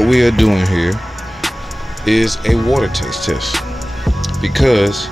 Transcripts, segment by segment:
we are doing here is a water taste test because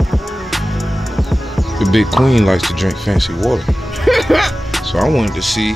the big queen likes to drink fancy water. so I wanted to see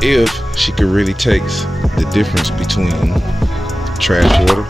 if she could really taste the difference between trash water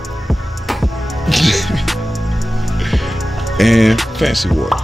and fancy water.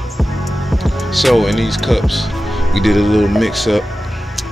So in these cups, we did a little mix up.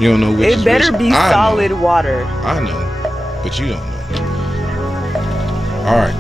You don't know which It better which. be I solid Know, water. I know, but you don't know. All right,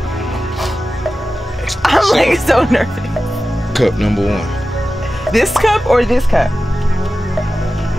I'm So- like so nervous. cup number one. This cup or this cup?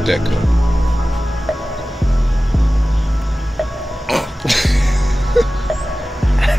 That cup.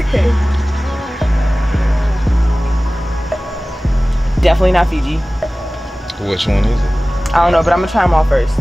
Okay. Definitely not Fiji. Which one is it? I don't know, but I'm gonna try them all first.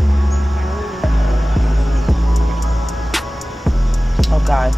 Oh God.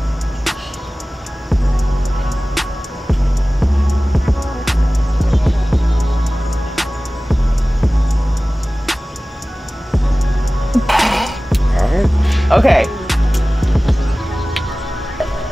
Okay.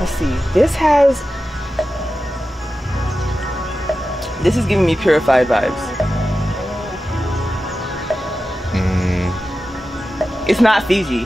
Let's see. This has. This is giving me purified vibes. Mm, It's not Fiji.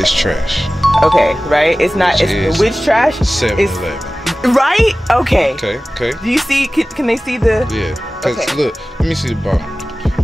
it's trash. Okay, right? It's not. Which It's which trash? 7-Eleven. Right? Okay. Okay. Okay. Do you see? Can, can they see the? Yeah. Cause Okay. look, let me see the bottom.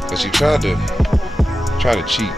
Cause she tried to try to cheat.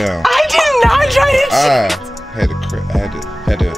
Down. I did not try to. I had to I had to had to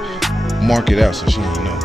mark it out so she didn't know.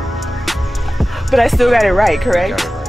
But I still got it right, correct? Got it right.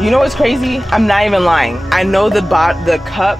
You know what's crazy? I'm not even lying. I know the bot the cup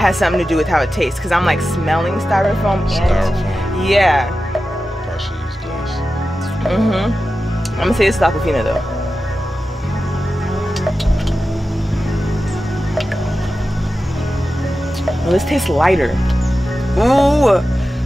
has something to do with how it tastes because I'm like smelling styrofoam. Styrofoam. yeah. Probably should use glass. Mm-hmm. I'm gonna say it's Aquafina though. Well, this tastes lighter. Ooh,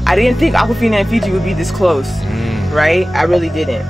I didn't think Aquafina and Fiji would be this close, Mm. right? I really didn't.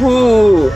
Ooh.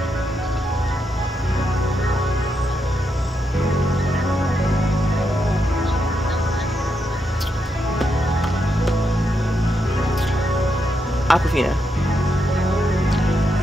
Aquafina.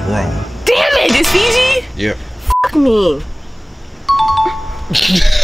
Wrong. Damn it! It's Fiji? Yep. Fuck me.